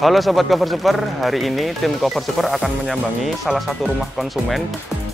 Halo Sobat Cover Super, hari ini tim Cover Super akan menyambangi salah satu rumah konsumen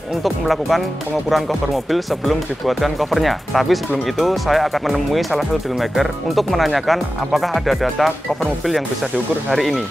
untuk melakukan pengukuran cover mobil sebelum dibuatkan covernya. Tapi sebelum itu, saya akan menemui salah satu dealmaker untuk menanyakan apakah ada data cover mobil yang bisa diukur hari ini.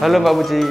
Halo Mbak Puji.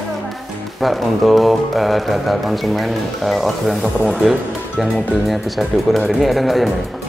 Halo Mas. Mbak, untuk uh, data konsumen uh, orderan cover mobil yang mobilnya bisa diukur hari ini ada nggak ya Mbak?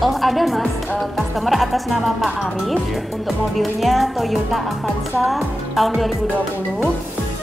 Oh ada Mas, Eh, customer atas nama Pak Arif Iya. untuk mobilnya Toyota Avanza tahun 2020.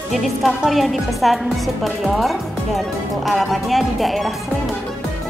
Jenis cover yang dipesan superior dan untuk alamatnya di daerah Sleman.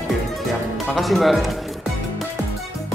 Oke, siap. Makasih, Mbak.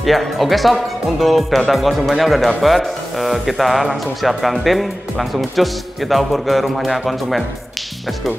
Ya, oke sob. Untuk data konsumennya udah dapat, eh, kita langsung siapkan tim, langsung cus kita ukur ke rumahnya konsumen. Let's go.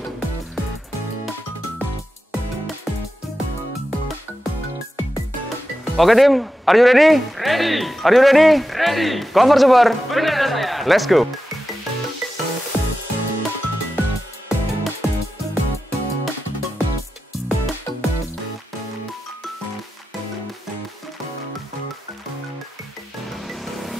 Oke tim, are you ready? Ready, Are you ready? ready, Cover super. benar saya. Let's go.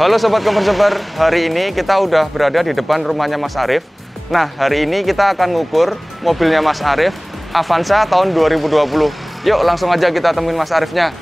Halo Sobat Cover Super, hari ini kita udah berada di depan rumahnya Mas Arif. Nah, hari ini kita akan ngukur mobilnya Mas Arif, Avanza tahun 2020. Yuk, langsung aja kita temuin Mas Arifnya.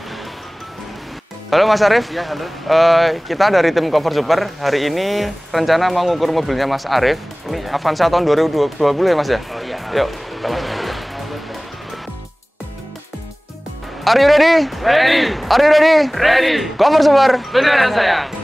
Halo Mas Arif. Ya, halo. Eh, kita dari tim Cover Super hari ini rencana mau ngukur mobilnya Mas Arif. Ini Avanza tahun 2020 ya Mas ya? Oh iya. Yuk, kita langsung aja. Are you ready? Ready, Are you ready? ready, Cover Super. beneran sayang.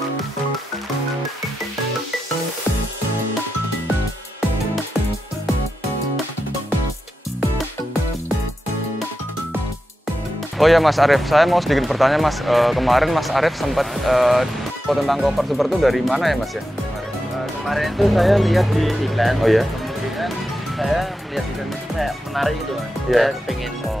Oh ya Mas Arif, saya mau sedikit bertanya Mas. Eh, kemarin Mas Arif sempat eh, info tentang Cover Super itu dari mana ya Mas ya? Kemarin. Nah, kemarin itu saya lihat di iklan. Oh iya? Kemudian saya melihat iklan itu kayak menarik gitu kan. Iya. Saya pengen mau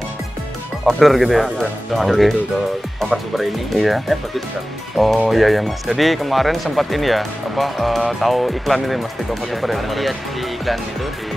Order gitu ya? ah, di sana? ah, order Oke. gitu ke cover super ini. Iya. Eh bagus kan. Oh iya ya Mas. Jadi kemarin sempat ini ya, apa eh, tahu iklan ini Mas di Cover Iya, Super ya kemarin? lihat di iklan itu di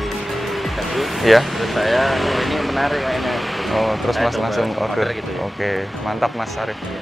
Iya. Terus saya oh, ini menarik kayaknya. Oh, terus Saya Mas langsung order. gitu ya. Oke, mantap Mas Arif. Iya.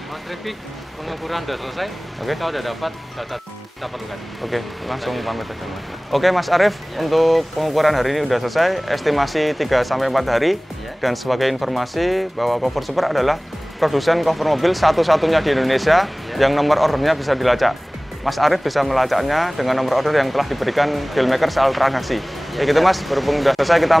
Mas Traffic, pengukuran udah selesai. Oke. Kita udah dapat data kita perlukan. Oke, langsung pamit aja Mas. Oke Mas Arif, Ya. untuk pengukuran hari ini udah selesai, estimasi 3 sampai 4 hari. Ya. Dan sebagai informasi bahwa Cover Super adalah produsen cover mobil satu-satunya di Indonesia Ya. yang nomor ordernya bisa dilacak. Mas Arif bisa melacaknya dengan nomor order yang telah diberikan dealmaker soal transaksi. Ya, gitu Mas, berhubung udah selesai kita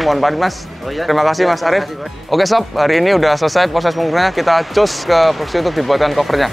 mohon pamit Mas. Oh, iya. Terima kasih Ya, Mas terima Arif. kasih. Oke sob, hari ini udah selesai proses pengukurannya, kita cus ke produksi untuk dibuatkan covernya.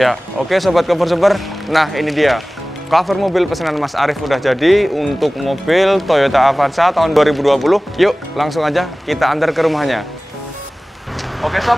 Ya, oke sobat cover super. Nah, ini dia. Cover mobil pesanan Mas Arif udah jadi untuk mobil Toyota Avanza tahun 2020. Yuk, langsung aja kita antar ke rumahnya. Oke sob,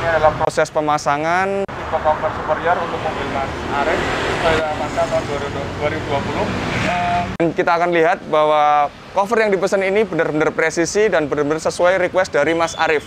ini adalah proses pemasangan tipe cover super Superior untuk mobil Mas Arif Toyota Avanza tahun 2020. Eh, kita akan lihat bahwa cover yang dipesan ini benar-benar presisi dan benar-benar sesuai request dari Mas Arif.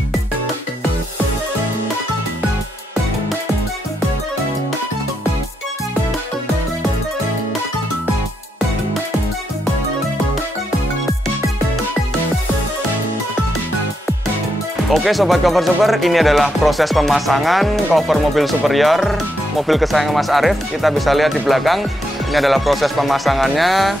Oke Sobat Cover Super, ini adalah proses pemasangan cover mobil superior, mobil kesayangan Mas Arif. Kita bisa lihat di belakang, ini adalah proses pemasangannya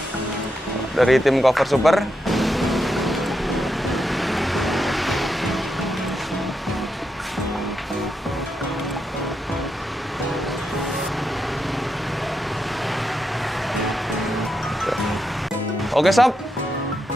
dari tim Cover Super. Oke Sob,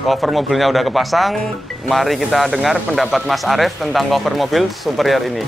cover mobilnya udah kepasang. Mari kita dengar pendapat Mas Arif tentang cover mobil superior ini.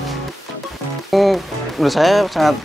Hmm, menurut saya sangat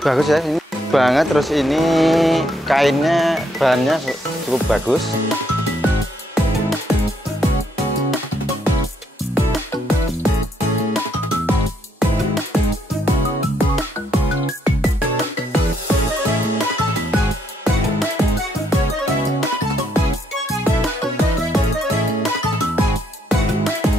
bagus ya ini banget terus ini kainnya bahannya cukup bagus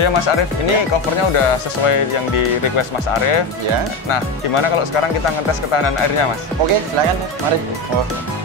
ya Mas Arif, ini covernya udah sesuai yang di request Mas Arif. ya Nah, gimana kalau sekarang kita ngetes ketahanan airnya Mas? oke silakan mari Oh.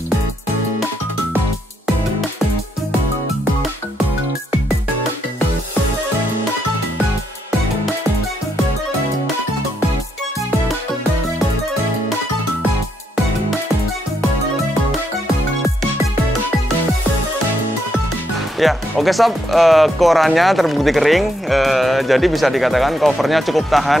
Ya, oke sob, Eh, korannya terbukti kering, eh, jadi bisa dikatakan covernya cukup tahan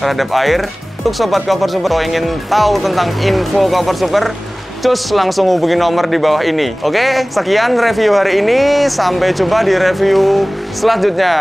terhadap air. Untuk sobat cover super kalau ingin tahu tentang info cover super, cus langsung hubungi nomor di bawah ini. Oke, sekian review hari ini, sampai jumpa di review selanjutnya.